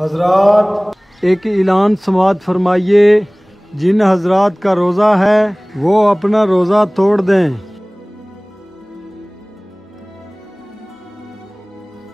हजरात। एक ऐलान समात फरमाइए जिन हजरात का रोज़ा है वो अपना रोज़ा तोड़ दें।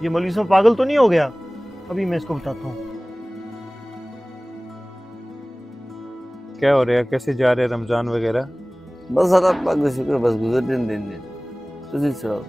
ये मौलवी साहब पागल तो नहीं हो गया? अभी मैं इसको बताता हूँ। क्या हो रहा है? कैसे जा रहे हैं रमज़ान वगैरह? बस अल्लाह पाक का शुक्र बस गुजर दिन दिन दिन तुझे छोड़ो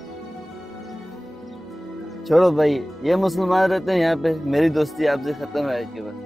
छोड़ो भाई ये मुसलमान रहते हैं यहाँ पे। मेरी दोस्ती आपसे खत्म है इसके बाद।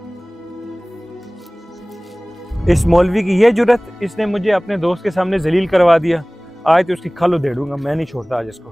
इस मौलवी की ये जुरत इसने मुझे अपने दोस्त के सामने जलील करवा दिया। आज तो उसकी खल उधेड़ूँगा मैं नहीं छोड़ता आज इसको।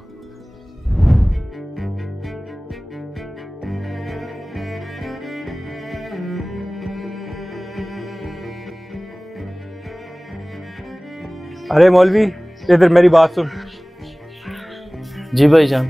अरे मौलवी इधर मेरी बात सुन। जी भाई जान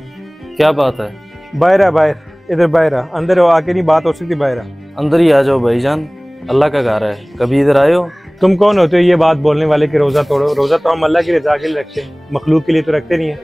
क्या बात है? बाहर आ बाहर। इधर बाहर आ अंदर आके नहीं बात हो सकती बाहर आ अंदर ही आ जाओ भाई जान अल्लाह का घर है। कभी इधर आयो? तुम कौन होते हो ये बात बोलने वाले कि रोजा तोड़ो? रोजा तो हम अल्लाह की रजा के लिए रखते हैं। मखलूक के लिए तो रखते नहीं है।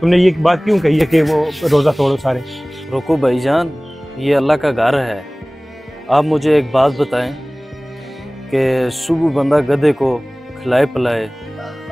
तुमने ये बात क्यों कही है कि वो रोजा तोड़ो सारे? रुको भाई जान ये अल्लाह का घर है। आप मुझे एक बात बताएँ कि सुबह बंदा गधे को खिलाए पिलाए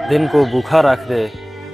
दिन को भूखा रख दे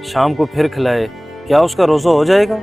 शाम को फिर खिलाए क्या उसका रोज़ा हो जाएगा?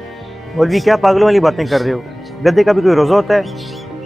मौलवी क्या पागलों वाली बातें कर रहे हो? गद्दे का भी कोई रोज़ा होता है?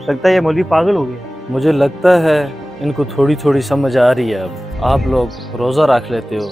लगता है ये मौलवी पागल हो गया। मुझे लगता है इनको थोड़ी थोड़ी समझ आ रही है अब। आप लोग रोज़ा रख लेते हो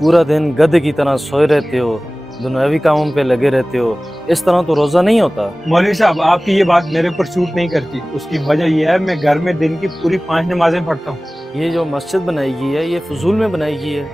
पूरा दिन गधे की तरह सोए रहते हो दुनियावी कामों पे लगे रहते हो। इस तरह तो रोज़ा नहीं होता। मौलवी साहब आपकी ये बात मेरे ऊपर सूट नहीं करती। उसकी वजह यह है मैं घर में दिन की पूरी पाँच नमाजें पढ़ता हूँ। ये जो मस्जिद बनाई गई है ये फजूल में बनाई गई है।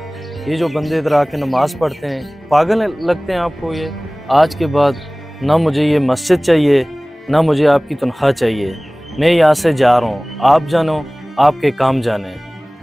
ये जो बंदे इधर आके नमाज़ पढ़ते हैं पागल लगते हैं आपको ये? आज के बाद ना मुझे ये मस्जिद चाहिए ना मुझे आपकी तनख्वाह चाहिए। मैं यहाँ से जा रहा हूँ। आप जानो आपके काम जाने।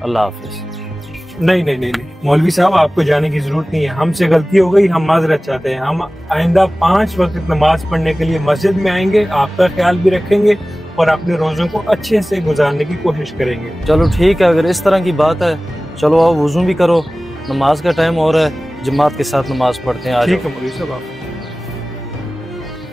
अल्लाह हाफिज़। नहीं नहीं नहीं नहीं। मौलवी साहब आपको जाने की ज़रूरत नहीं है। हमसे गलती हो गई हम माजरत चाहते हैं। हम आइंदा पाँच वक्त नमाज़ पढ़ने के लिए मस्जिद में आएँगे आपका ख्याल भी रखेंगे और अपने रोज़ों को अच्छे से गुजारने की कोशिश करेंगे। चलो ठीक है अगर इस तरह की बात है चलो आओ वज़ू भी करो। नमाज़ का टाइम हो रहा है जमात के साथ नमाज़ पढ़ते हैं ठीक है मौलवी साहब आप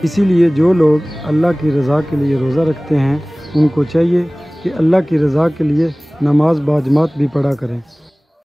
इसीलिए जो लोग अल्लाह की रज़ा के लिए रोज़ा रखते हैं, उनको चाहिए कि अल्लाह की रज़ा के लिए नमाज़ बाजमात भी पढ़ा करें।